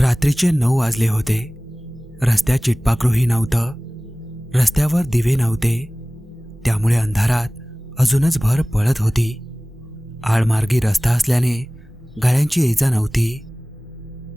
रात्रीचे नऊ वाजले होते. रस्त्यात चिटपाखरूही नव्हतं. रस्त्यावर दिवे नव्हते. त्यामुळे अंधारात अजूनच भर पळत होती. आडमार्गी रस्ता असल्याने गाड्यांची ये जा नव्हती.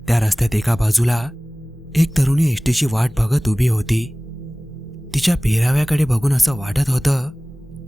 त्या रस्त्यात एका बाजूला एक तरुणी एसटीची वाट बघत उभी होती. तिच्या पेहराव्याकडे बघून असं वाटत होतं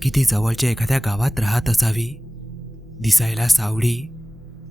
की ती जवळच्या एखाद्या गावात राहत असावी. दिसायला सावडी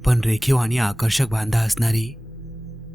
पण रेखीव आणि आकर्षक बांधा असणारी.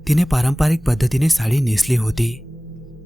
तिने पारंपरिक पद्धतीने साडी नेसली होती.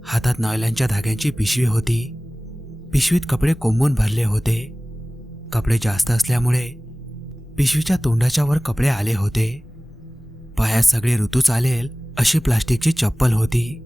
हातात नॉयलांच्या धाग्यांची पिशवी होती. पिशवीत कपडे कोंबून भरले होते. कपडे जास्त असल्यामुळे पिशवीच्या तोंडाच्या वर कपडे आले होते. पायात सगळे ऋतू चालेल अशी प्लास्टिकची चप्पल होती.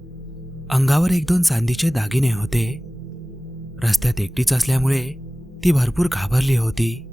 अंगावर एक दोन चांदीचे दागिने होते. रस्त्यात एकटीच असल्यामुळे ती भरपूर घाबरली होती.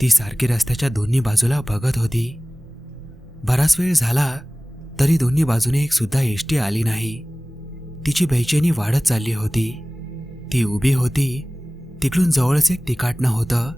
ती सारखी रस्त्याच्या दोन्ही बाजूला बघत होती. बराच वेळ झाला तरी दोन्ही बाजूने एक सुद्धा एष्टी आली नाही. तिची बेचैनी वाढत चालली होती. ती उभी होती. तिकडून जवळच एक तिकाटणं होतं.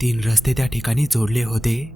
तीन रस्ते त्या ठिकाणी जोडले होते.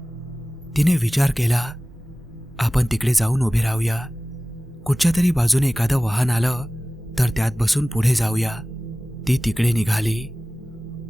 तिने विचार केला आपण तिकडे जाऊन उभे राहूया. कुठच्या तरी बाजूने एखादं वाहन आलं तर त्यात बसून पुढे जाऊया. ती तिकडे निघाली.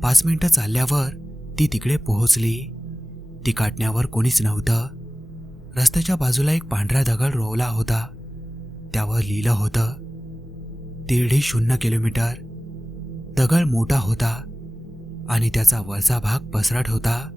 पाच मिनटं चालल्यावर ती तिकडे पोहोचली. ती काटण्यावर कोणीच नव्हतं. रस्त्याच्या बाजूला एक पांढरा दगड रोवला होता. त्यावर लिहिलं होतं तिरडी शून्य किलोमीटर. दगड मोठा होता आणि त्याचा वरचा भाग पसरट होता.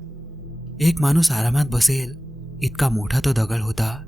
एक माणूस आरामात बसेल इतका मोठा तो दगड होता.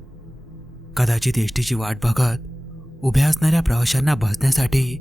कदाचित एसटीची वाट बघत उभ्या असणाऱ्या प्रवाशांना बसण्यासाठी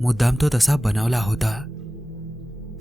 मुद्दाम तो तसा बनवला होता.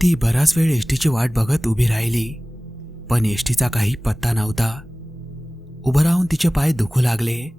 ती बराच वेळ एसटीची वाट बघत उभी राहिली पण एसटीचा काही पत्ता नव्हता. उभं राहून तिचे पाय दुखू लागले.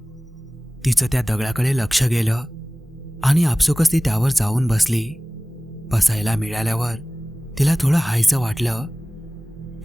तिचं त्या दगडाकडे लक्ष गेलं आणि आपसुकच ती त्यावर जाऊन बसली. बसायला मिळाल्यावर तिला थोडं हायचं वाटलं.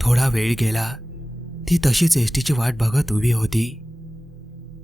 थोडा वेळ गेला ती तशीच एसटीची वाट बघत उभी होती.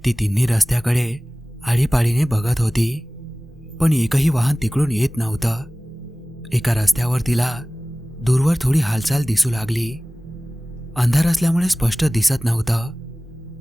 ती तिन्ही रस्त्याकडे आळीपाळीने बघत होती. पण एकही वाहन तिकडून येत नव्हतं. एका रस्त्यावर तिला दूरवर थोडी हालचाल दिसू लागली. अंधार असल्यामुळे स्पष्ट दिसत नव्हतं.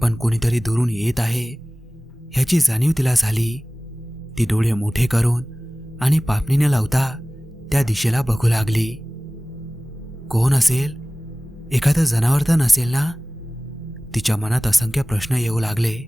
पण कोणीतरी दुरून येत आहे ह्याची जाणीव तिला झाली. ती डोळे मोठे करून आणि पापणीने लावता त्या दिशेला बघू लागली. कोण असेल? एखादं जनावर तर नसेल ना? तिच्या मनात असंख्य प्रश्न येऊ लागले.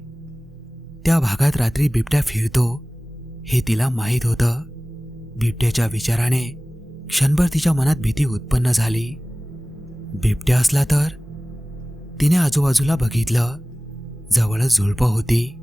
त्या भागात रात्री बिबट्या फिरतो हे तिला माहीत होतं. बिबट्याच्या विचाराने क्षणभर तिच्या मनात भीती उत्पन्न झाली. बिबट्या असला तर? तिने आजूबाजूला बघितलं. जवळच झुळपं होती.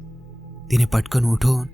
तिने पटकन उठून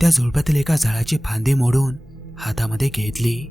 त्या झुळपातील एका झाडाची फांदी मोडून हातामध्ये घेतली.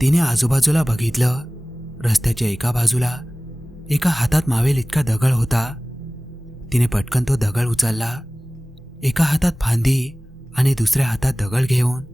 तिने आजूबाजूला बघितलं. रस्त्याच्या एका बाजूला एका हातात मावेल इतका दगड होता. तिने पटकन तो दगड उचलला. एका हातात फांदी आणि दुसऱ्या हातात दगड घेऊन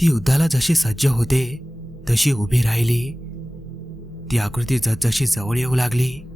ती युद्धाला जशी सज्ज होते तशी उभी राहिली. ती आकृती जसजशी जवळ येऊ लागली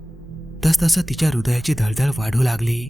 तसतसं तिच्या हृदयाची धडधड वाढू लागली.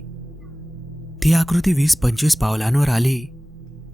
ती आकृती वीस पंचवीस पावलांवर आली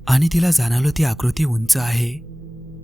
आणि तिला जाणवलं ती आकृती उंच आहे.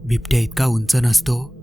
बिबट्या इतका उंच नसतो.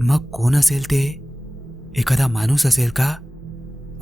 मग कोण असेल ते? एखादा माणूस असेल का?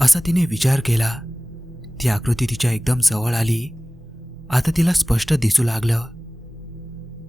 असा तिने विचार केला. ती आकृती तिच्या एकदम जवळ आली. आता तिला स्पष्ट दिसू लागलं.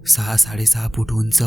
सहा साडेसहा फूट उंच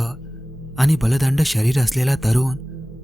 आणि बलदंड शरीर असलेला तरुण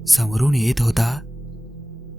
समोरून येत होता.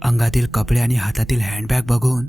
अंगातील कपडे आणि हातातील हँडबॅग बघून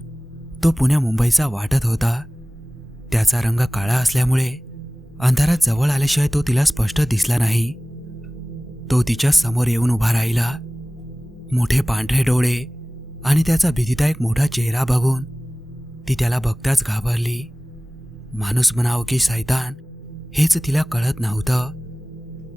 तो पुण्या मुंबईचा वाटत होता. त्याचा रंग काळा असल्यामुळे अंधारात जवळ आल्याशिवाय तो तिला स्पष्ट दिसला नाही. तो तिच्या समोर येऊन उभा राहिला. मोठे पांढरे डोळे आणि त्याचा भीतीदायक मोठा चेहरा बघून ती त्याला बघताच घाबरली. माणूस म्हणावं की सैतान हेच तिला कळत नव्हतं.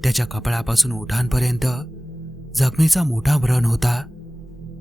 त्याच्या कपाळापासून ओठांपर्यंत जखमेचा मोठा व्रण होता.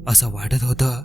असं वाटत होतं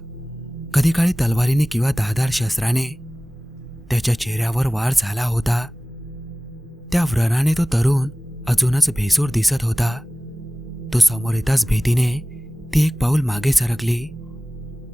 कधी काळी तलवारीने किंवा दहादार शस्त्राने त्याच्या चेहऱ्यावर वार झाला होता. त्या व्रणाने तो तरुण अजूनच भेसूर दिसत होता. तो समोर येताच भीतीने ती एक पाऊल मागे सरकली.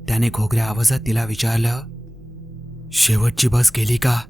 त्याने घोगऱ्या आवाजात तिला विचारलं शेवटची बस गेली का?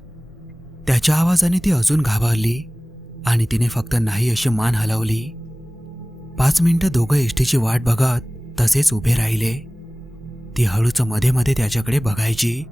त्याच्या आवाजाने ती अजून घाबरली आणि तिने फक्त नाही अशी मान हलवली. पाच मिनिटं दोघं इष्टीची वाट बघत तसेच उभे राहिले. ती हळूच मध्ये मध्ये त्याच्याकडे बघायची.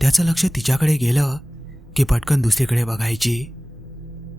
त्याचं लक्ष तिच्याकडे गेलं की पटकन दुसरीकडे बघायची.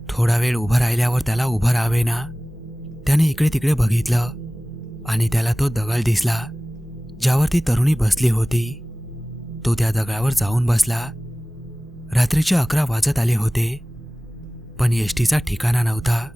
थोडा वेळ उभं राहिल्यावर त्याला उभं राहावे ना. त्याने इकडे तिकडे बघितलं आणि त्याला तो दगड दिसला ज्यावर ती तरुणी बसली होती. तो त्या दगडावर जाऊन बसला. रात्रीचे अकरा वाजत आले होते पण एसटीचा ठिकाणा नव्हता.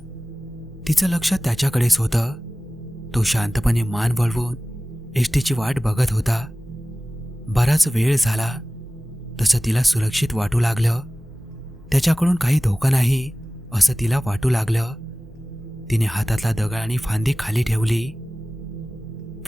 तिचं लक्ष त्याच्याकडेच होतं. तो शांतपणे मान वळवून एसटीची वाट बघत होता. बराच वेळ झाला. तसं तिला सुरक्षित वाटू लागलं. त्याच्याकडून काही धोका नाही असं तिला वाटू लागलं. तिने हातातला दगड आणि फांदी खाली ठेवली.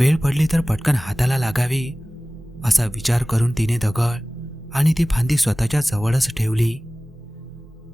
वेळ पडली तर पटकन हाताला लागावी असा विचार करून तिने दगड आणि ती फांदी स्वतःच्या जवळच ठेवली.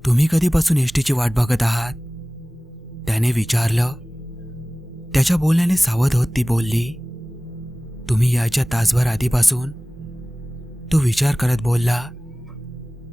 तुम्ही कधीपासून एसटीची वाट बघत आहात? त्याने विचारलं. त्याच्या बोलण्याने सावध होत ती बोलली. तुम्ही यायच्या तासभर आधीपासून? तो विचार करत बोलला.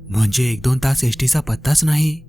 म्हणजे एक दोन तास एसटीचा पत्ताच नाही?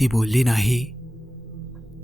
ती बोलली नाही.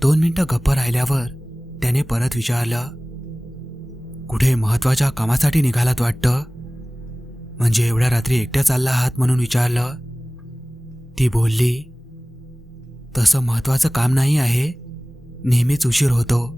दोन मिनटं गप्प राहिल्यावर त्याने परत विचारलं कुठे महत्त्वाच्या कामासाठी निघालात वाटतं? म्हणजे एवढ्या रात्री एकट्या चालला आहात म्हणून विचारलं. ती बोलली तसं महत्वाचं काम नाही आहे. नेहमीच उशीर होतो.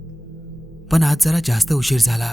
पण आज जरा जास्त उशीर झाला.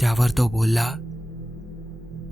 त्यावर तो बोलला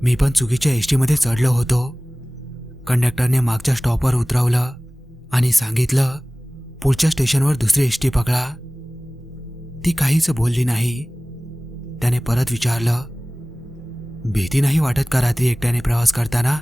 मी पण चुकीच्या एस टीमध्ये चढलो होतो. कंडक्टरने मागच्या स्टॉपवर उतरवलं आणि सांगितलं पुढच्या स्टेशनवर दुसरी एस टी पकडा. ती काहीच बोलली नाही. त्याने परत विचारलं भीती नाही वाटत का रात्री एकट्याने प्रवास करताना?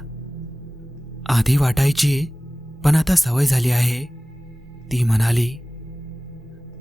आधी वाटायची पण आता सवय झाली आहे. ती म्हणाली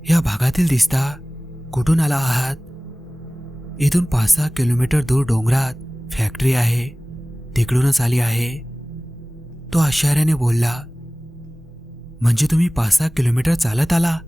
या भागातील दिसता कुठून आला आहात? इथून पाच सहा किलोमीटर दूर डोंगरात फॅक्टरी आहे तिकडूनच आली आहे. तो आश्चर्याने बोलला म्हणजे तुम्ही पाच सहा किलोमीटर चालत आला?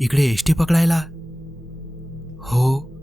इकडे एस टी पकडायला? हो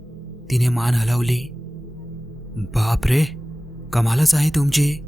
तिने मान हलवली. बाप रे कमालच आहे तुमची.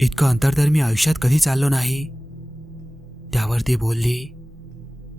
इतकं अंतर तर मी आयुष्यात कधी चाललो नाही. त्यावर ती बोलली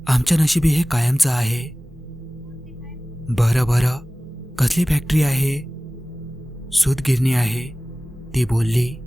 आमच्या नशिबी हे कायमचं आहे. बरं बरं कसली फॅक्टरी आहे? सूतगिरणी आहे ती बोलली.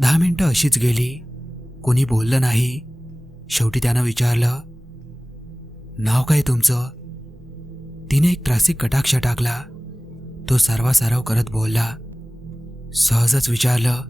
दहा मिनटं अशीच गेली. कोणी बोललं नाही. शेवटी त्यानं विचारलं नाव काय तुमचं? तिने एक त्रासिक कटाक्ष टाकला. तो सर्वासारव करत बोलला. सहजच विचारलं.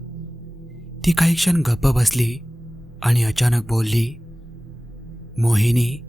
ती काही क्षण गप्प बसली आणि अचानक बोलली मोहिनी.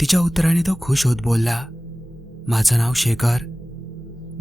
तिच्या उत्तराने तो खुश होत बोलला माझं नाव शेखर.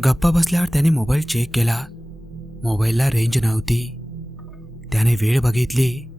गप्पा बसल्यावर त्याने मोबाईल चेक केला. मोबाईलला रेंज नव्हती. त्याने वेळ बघितली.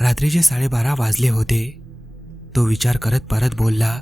रात्रीचे साडेबारा वाजले होते तो विचार करत परत बोलला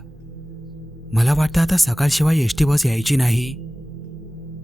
मला वाटतं आता सकाळशिवाय एस टी बस यायची नाही.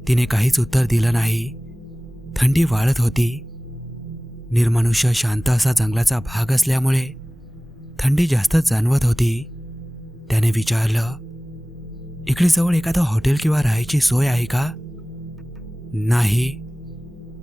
तिने काहीच उत्तर दिलं नाही. थंडी वाढत होती. निर्मनुष्य शांत असा जंगलाचा भाग असल्यामुळे थंडी जास्तच जाणवत होती. त्याने विचारलं इकडे जवळ एखादं हॉटेल किंवा राहायची सोय आहे का? नाही.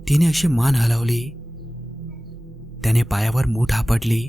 तिने अशी मान हलवली. त्याने पायावर मूठ आपटली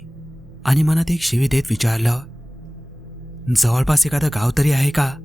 आणि मनात एक शिवी देत विचारलं जवळपास एखादं गाव तरी आहे का?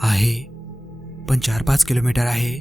आहे पण चार पाच किलोमीटर आहे.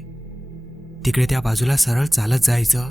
तिकडे त्या बाजूला सरळ चालत जायचं.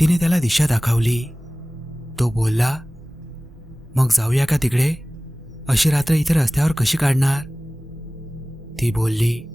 तिने त्याला दिशा दाखवली. तो बोलला मग जाऊया का तिकडे? अशी रात्र इथे रस्त्यावर कशी काढणार? ती बोलली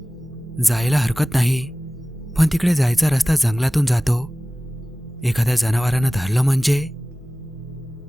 जायला हरकत नाही पण तिकडे जायचा रस्ता जंगलातून जातो. एखाद्या जनावरानं धरलं म्हणजे?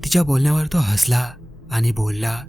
तिच्या बोलण्यावर तो हसला आणि बोलला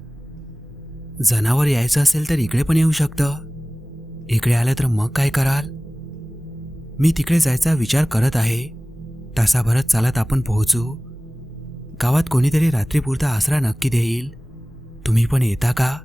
जनावर यायचं असेल तर इकडे पण येऊ शकतं. इकडे आलं तर मग काय कराल? मी तिकडे जायचा विचार करत आहे. तासाभरात चालत आपण पोहोचू. गावात कोणीतरी रात्रीपुरता आसरा नक्की देईल. तुम्ही पण येता का?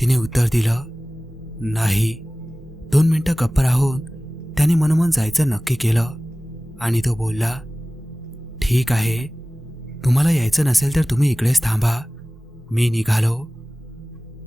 तिने उत्तर दिलं नाही. दोन मिनटं गप्प राहून त्याने मनोमन जायचं नक्की केलं. आणि तो बोलला ठीक आहे. तुम्हाला यायचं नसेल तर तुम्ही इकडेच थांबा. मी निघालो.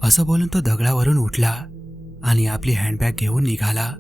असं बोलून तो दगडावरून उठला आणि आपली हँडबॅग घेऊन निघाला.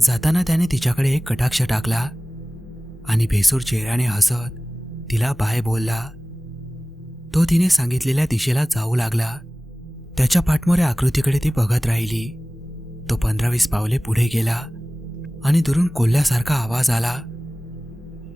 जाताना त्याने तिच्याकडे एक कटाक्ष टाकला आणि भेसूर चेहऱ्याने हसत तिला बाय बोलला. तो तिने सांगितलेल्या दिशेला जाऊ लागला. त्याच्या पाठमोऱ्या आकृतीकडे ती बघत राहिली. तो पंधरा वीस पावले पुढे गेला. आणि दुरून कोल्ह्यासारखा आवाज आला.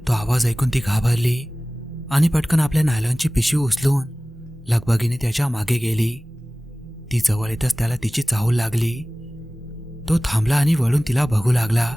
तो आवाज ऐकून ती घाबरली आणि पटकन आपल्या नायलॉनची पिशवी उचलून लगबगीने त्याच्यामागे गेली. ती जवळ येतच त्याला तिची चाहूल लागली. तो थांबला आणि वळून तिला बघू लागला.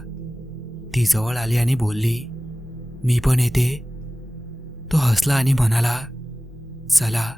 ती जवळ आली आणि बोलली मी पण येते. तो हसला आणि म्हणाला चला.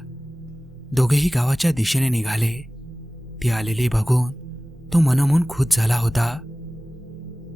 दोघेही गावाच्या दिशेने निघाले. ती आलेली बघून तो मनमून खुश झाला होता.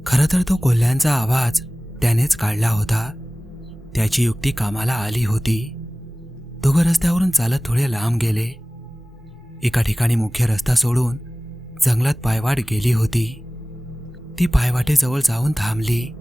खरं तर तो कोल्ह्यांचा आवाज त्यानेच काढला होता. त्याची युक्ती कामाला आली होती. दोघं रस्त्यावरून चालत थोडे लांब गेले. एका ठिकाणी मुख्य रस्ता सोडून जंगलात पायवाट गेली होती. ती पायवाटेजवळ जाऊन थांबली.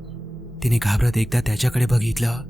तिने घाबरत एकदा त्याच्याकडे बघितलं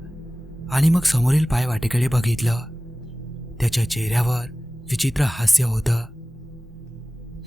आणि मग समोरील पायवाटेकडे बघितलं. त्याच्या चेहऱ्यावर विचित्र हास्य होतं.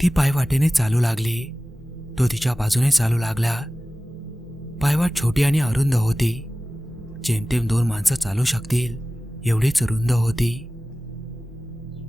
ती पायवाटेने चालू लागली. तो तिच्या बाजूने चालू लागला. पायवाट छोटी आणि अरुंद होती. जेमतेम दोन माणसं चालू शकतील एवढीच रुंद होती.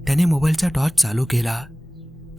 त्याने मोबाईलचा टॉर्च चालू केला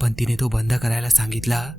पण तिने तो बंद करायला सांगितला.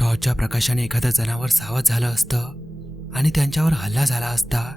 टॉर्चच्या प्रकाशाने एखादं जनावर सावध झालं असतं आणि त्यांच्यावर हल्ला झाला असता.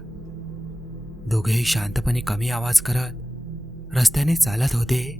दोघेही शांतपणे कमी आवाज करत रस्त्याने चालत होते.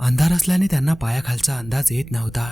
अंधार असल्याने त्यांना पायाखालचा अंदाज येत नव्हता.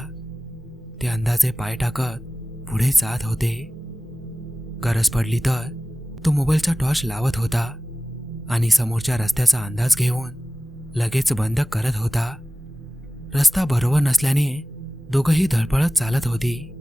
ते अंदाजे पाय टाकत पुढे जात होते. गरज पडली तर तो मोबाईलचा टॉर्च लावत होता आणि समोरच्या रस्त्याचा अंदाज घेऊन लगेच बंद करत होता. रस्ता बरोबर नसल्याने दोघंही धडपडत चालत होती.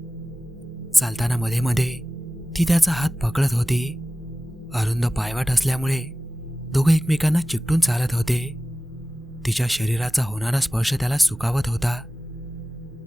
चालताना मध्ये मध्ये ती त्याचा हात पकडत होती. अरुंद पायवाट असल्यामुळे दोघं एकमेकांना चिकटून चालत होते. तिच्या शरीराचा होणारा स्पर्श त्याला सुकावत होता.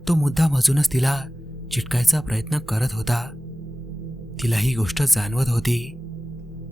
तो मुद्दा मजूनच तिला चिटकायचा प्रयत्न करत होता. तिला ही गोष्ट जाणवत होती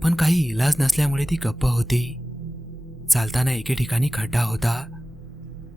पण काही इलाज नसल्यामुळे ती गप्प होती. चालताना एके ठिकाणी खड्डा होता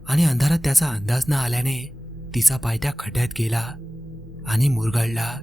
आणि अंधारात त्याचा अंदाज न आल्याने तिचा पाय त्या खड्ड्यात गेला आणि मुरगळला.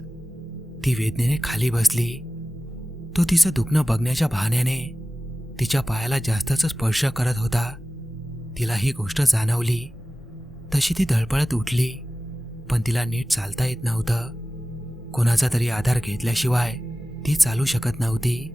ती वेदनेने खाली बसली. तो तिचं दुखणं बघण्याच्या बहाण्याने तिच्या पायाला जास्तच स्पर्श करत होता. तिला ही गोष्ट जाणवली. तशी ती धडपडत उठली. पण तिला नीट चालता येत नव्हतं. कोणाचा तरी आधार घेतल्याशिवाय ती चालू शकत नव्हती.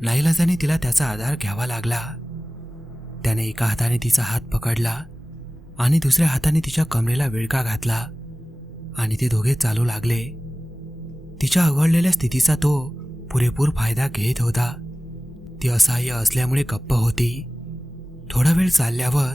नाईलाजाने तिला त्याचा आधार घ्यावा लागला. त्याने एका हाताने तिचा हात पकडला आणि दुसऱ्या हाताने तिच्या कमरेला विळका घातला आणि ते दोघे चालू लागले. तिच्या अवघडलेल्या स्थितीचा तो पुरेपूर फायदा घेत होता. ती असहाय्य असल्यामुळे गप्प होती. थोडा वेळ चालल्यावर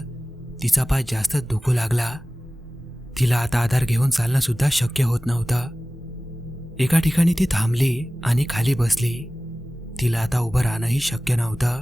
तिचा पाय जास्त दुखू लागला. तिला आता आधार घेऊन चालणं सुद्धा शक्य होत नव्हतं. एका ठिकाणी ती थांबली आणि खाली बसली. तिला आता उभं राहणंही शक्य नव्हतं.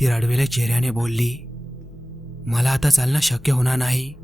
ती रडवेल्या चेहऱ्याने बोलली मला आता चालणं शक्य होणार नाही.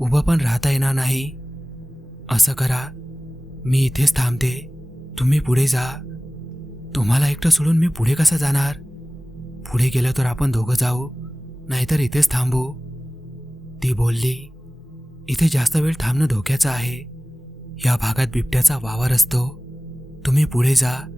उभं पण राहता येणार नाही. असं करा. मी इथेच थांबते. तुम्ही पुढे जा. तुम्हाला एकटं सोडून मी पुढे कसं जाणार? पुढे गेलं तर आपण दोघं जाऊ. नाहीतर इथेच थांबू. ती बोलली इथे जास्त वेळ थांबणं धोक्याचं आहे. या भागात बिबट्याचा वावर असतो. तुम्ही पुढे जा.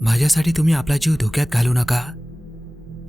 माझ्यासाठी तुम्ही आपला जीव धोक्यात घालू नका.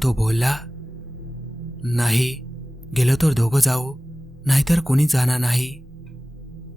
तो बोलला नाही गेलो तर दोघं जाऊ नाहीतर कोणी जाणार नाही.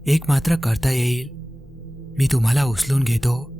एक मात्र करता येईल. मी तुम्हाला उचलून घेतो.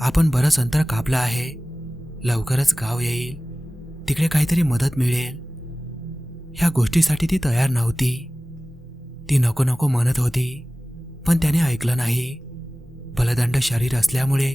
आपण बरंच अंतर कापलं आहे. लवकरच गाव येईल. तिकडे काहीतरी मदत मिळेल. ह्या गोष्टीसाठी ती तयार नव्हती. ती नको नको म्हणत होती. पण त्याने ऐकलं नाही. बलदंड शरीर असल्यामुळे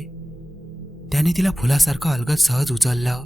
त्याने तिला फुलासारखं अलगद सहज उचललं.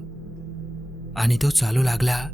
आणि तो चालू लागला.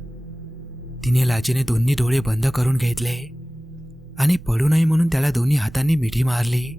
तिने लाजेने दोन्ही डोळे बंद करून घेतले. आणि पडू नये म्हणून त्याला दोन्ही हातांनी मिठी मारली.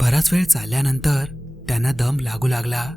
बराच वेळ चालल्यानंतर त्यांना दम लागू लागला.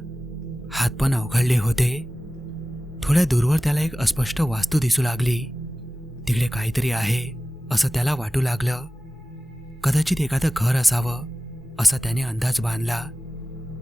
हात पण अवघडले होते. थोड्या दूरवर त्याला एक अस्पष्ट वास्तू दिसू लागली. तिकडे काहीतरी आहे. असं त्याला वाटू लागलं. कदाचित एखादं घर असावं असा त्याने अंदाज बांधला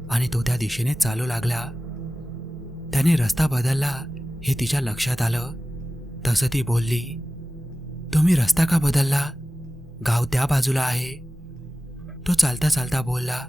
आणि तो त्या दिशेने चालू लागला. त्याने रस्ता बदलला हे तिच्या लक्षात आलं. तसं ती बोलली तुम्ही रस्ता का बदलला? गाव त्या बाजूला आहे. तो चालता चालता बोलला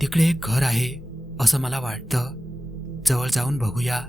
तिकडे एक घर आहे असं मला वाटतं. जवळ जाऊन बघूया.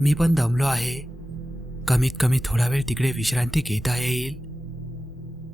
मी पण दमलो आहे. कमीत कमी थोडा वेळ तिकडे विश्रांती घेता येईल.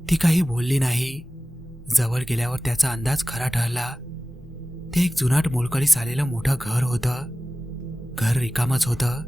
ती काही बोलली नाही. जवळ गेल्यावर त्याचा अंदाज खरा ठरला. ते एक जुनाट मोलकडीस आलेलं मोठं घर होतं. घर रिकामच होतं.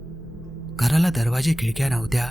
घराला दरवाजे खिडक्या नव्हत्या.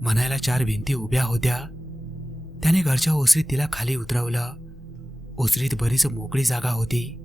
म्हणायला चार भिंती उभ्या होत्या. त्याने घरच्या ओसरीत तिला खाली उतरवलं. ओसरीत बरीच मोकळी जागा होती.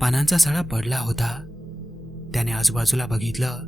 पानांचा सडा पडला होता. त्याने आजूबाजूला बघितलं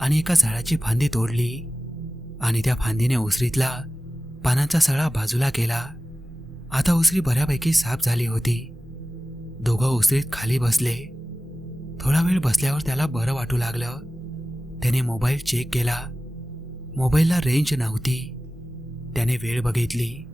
आणि एका झाडाची फांदी तोडली आणि त्या फांदीने ओसरीतला पानांचा सळा बाजूला केला आता उसरी बऱ्यापैकी साफ झाली होती. दोघं उसरीत खाली बसले. थोडा वेळ बसल्यावर त्याला बरं वाटू लागलं. त्याने मोबाईल चेक केला. मोबाईलला रेंज नव्हती. त्याने वेळ बघितली.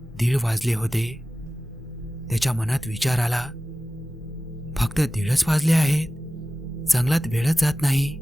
दीड वाजले होते. त्याच्या मनात विचार आला. फक्त दीडच वाजले आहेत. जंगलात वेळच जात नाही.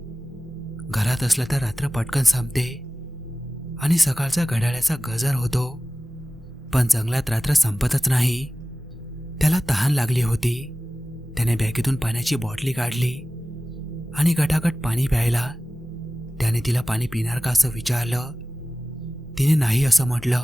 घरात असलं तर रात्र पटकन संपते. आणि सकाळचा घड्याळ्याचा गजर होतो. पण जंगलात रात्र संपतच नाही. त्याला तहान लागली होती. त्याने बॅगेतून पाण्याची बॉटली काढली आणि गटागट पाणी प्यायला. त्याने तिला पाणी पिणार का असं विचारलं. तिने नाही असं म्हटलं.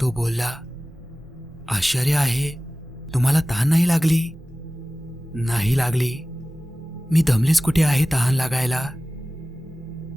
तो बोलला आश्चर्य आहे. तुम्हाला तहान नाही लागली? नाही लागली. मी दमलेच कुठे आहे तहान लागायला?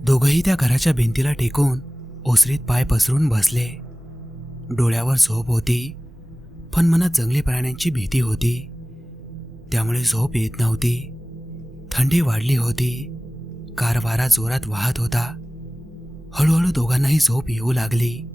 दोघंही त्या घराच्या भिंतीला टेकून ओसरीत पाय पसरून बसले. डोळ्यावर झोप होती पण मनात जंगली प्राण्यांची भीती होती. त्यामुळे झोप येत नव्हती. थंडी वाढली होती. कार वारा जोरात वाहत होता. हळूहळू दोघांनाही झोप येऊ लागली.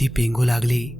ती पेंगू लागली.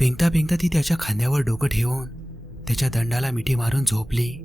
पेंगता पेंगता ती त्याच्या खांद्यावर डोकं ठेवून त्याच्या दंडाला मिठी मारून झोपली.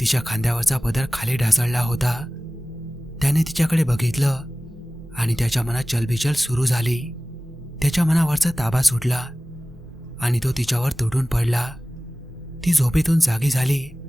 तिच्या खांद्यावरचा पदर खाली ढासळला होता. त्याने तिच्याकडे बघितलं. आणि त्याच्या मनात चलबिचल सुरू झाली. त्याच्या मनावरचा ताबा सुटला आणि तो तिच्यावर तुटून पडला. ती झोपेतून जागी झाली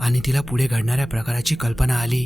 आणि तिला पुढे घडणाऱ्या प्रकाराची कल्पना आली.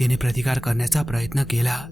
तिने प्रतिकार करण्याचा प्रयत्न केला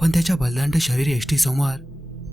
पण त्याच्या बलदंड शरीर एष्टीसमोर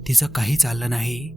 तिचं काही चाललं नाही.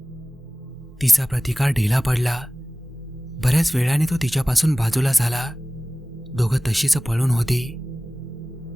तिचा प्रतिकार ढिला पडला. बऱ्याच वेळाने तो तिच्यापासून बाजूला झाला. दोघं तशीच पळून होती.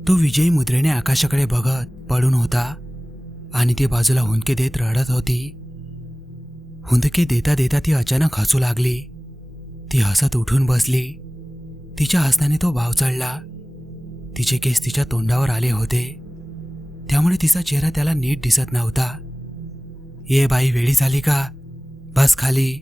तो विजयी मुद्रेने आकाशाकडे बघत पळून होता आणि ती बाजूला हुंदके देत रडत होती. हुंदके देता देता ती अचानक हसू लागली. ती हसत उठून बसली. तिच्या हसण्याने तो भाव चढला. तिचे केस तिच्या तोंडावर आले होते. त्यामुळे तिचा चेहरा त्याला नीट दिसत नव्हता. ये बाई वेळी झाली का? बस खाली.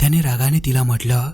त्याने रागाने तिला म्हटलं.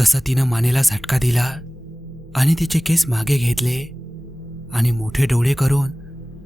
तसं तिनं मानेला झटका दिला. आणि तिचे केस मागे घेतले आणि मोठे डोळे करून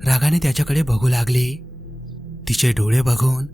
रागाने त्याच्याकडे बघू लागली. तिचे डोळे बघून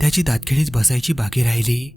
त्याची दातखिळीच बसायची बाकी राहिली.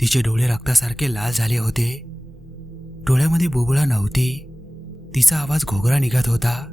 तिचे डोळे रक्तासारखे लाल झाले होते. डोळ्यामध्ये बुबुळा नव्हती. तिचा आवाज घोगरा निघत होता.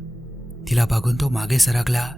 तिला बघून तो मागे सरकला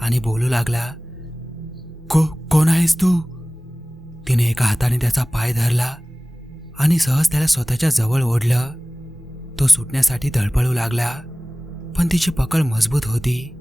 आणि बोलू लागला को कोण आहेस तू? तिने एका हाताने त्याचा पाय धरला आणि सहज त्याला स्वतःच्या जवळ ओढलं. तो सुटण्यासाठी धडपडू लागला पण तिची पकड मजबूत होती.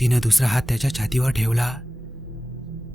तिनं दुसरा हात त्याच्या छातीवर ठेवला.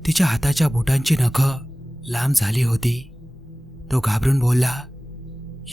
तिच्या हाताच्या बोटांची नखं लांब झाली होती. तो घाबरून बोलला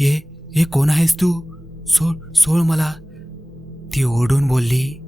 ये हे कोण आहेस तू? सोड सोड मला. ती ओरडून बोलली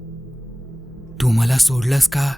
तू मला सोडलंस का?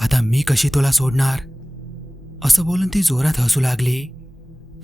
आता मी कशी तुला सोडणार? असं बोलून ती जोरात हसू लागली.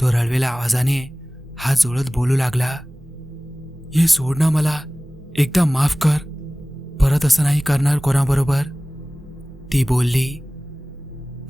तो रडवेल्या आवाजाने हात जोडत बोलू लागला. हे सोड ना मला एकदा माफ कर. परत असं नाही करणार कोणाबरोबर. ती बोलली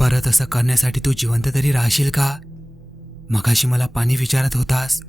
परत असं करण्यासाठी तू जिवंत तरी राहशील का? मगाशी मला पाणी विचारत होतास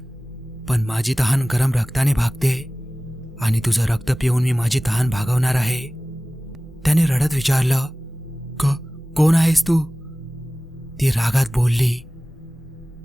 पण माझी तहान गरम रक्ताने भागते आणि तुझं रक्त पिऊन मी माझी तहान भागवणार आहे. त्याने रडत विचारलं क कोण आहेस तू? ती रागात बोलली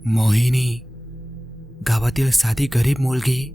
मोहिनी. गावातील साधी गरीब मुलगी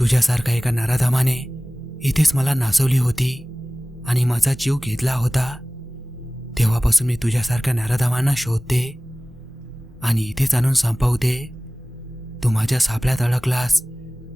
तुझ्यासारखा एका नराधामाने इथेच मला नाचवली होती आणि माझा जीव घेतला होता. तेव्हापासून मी तुझ्यासारख्या नराधामांना शोधते आणि इथेच आणून संपवते. तू माझ्या सापळ्यात अडकलास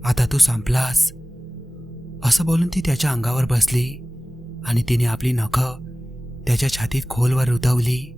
आता तू संपलास. असं बोलून ती त्याच्या अंगावर बसली आणि तिने आपली नखं त्याच्या छातीत खोलवर रुतवली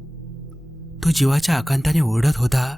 तो जीवाच्या आकांताने ओरडत होता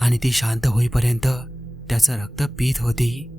आणि ती शांत होईपर्यंत त्याचं रक्त पीत होती.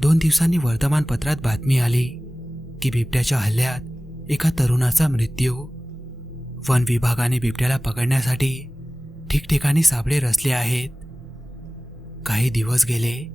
दोन दिवसांनी वर्तमानपत्रात बातमी आली की बिबट्याच्या हल्ल्यात एका तरुणाचा मृत्यू. वन विभागाने बिबट्याला पकडण्यासाठी ठिकठिकाणी सापळे रचले आहेत. काही दिवस गेले.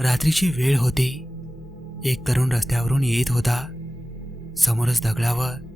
रात्रीची वेळ होती. एक तरुण रस्त्यावरून येत होता. समोरच दगडावर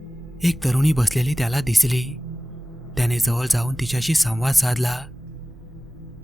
एक तरुणी बसलेली त्याला दिसली. त्याने जवळ जाऊन तिच्याशी संवाद साधला.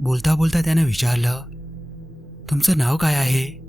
बोलता बोलता त्याने विचारलं तुमचं नाव काय आहे?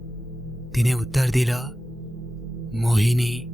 तिने उत्तर दिलं मोहिनी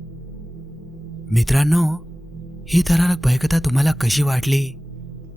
मित्रांनो ही थरारक भयकथा तुम्हाला कशी वाटली?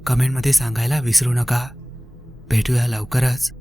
कमेंटमध्ये सांगायला विसरू नका. भेटूया लवकरच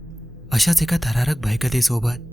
अशाच एका थरारक भयकथेसोबत